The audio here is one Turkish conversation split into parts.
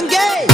I'm gay.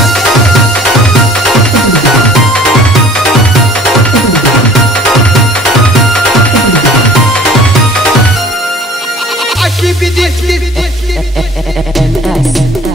I keep it this, this, this, this, this.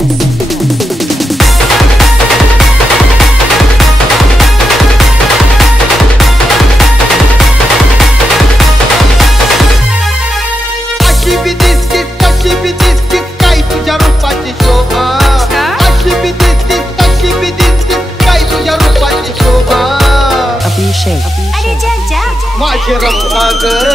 रंबा ग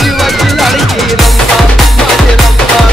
जीवाची लाडकी रंबा माझे रंबा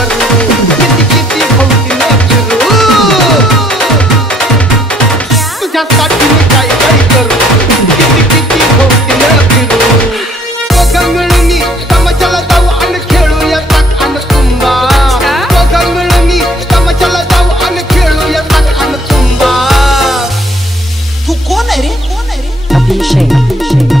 shame. shame.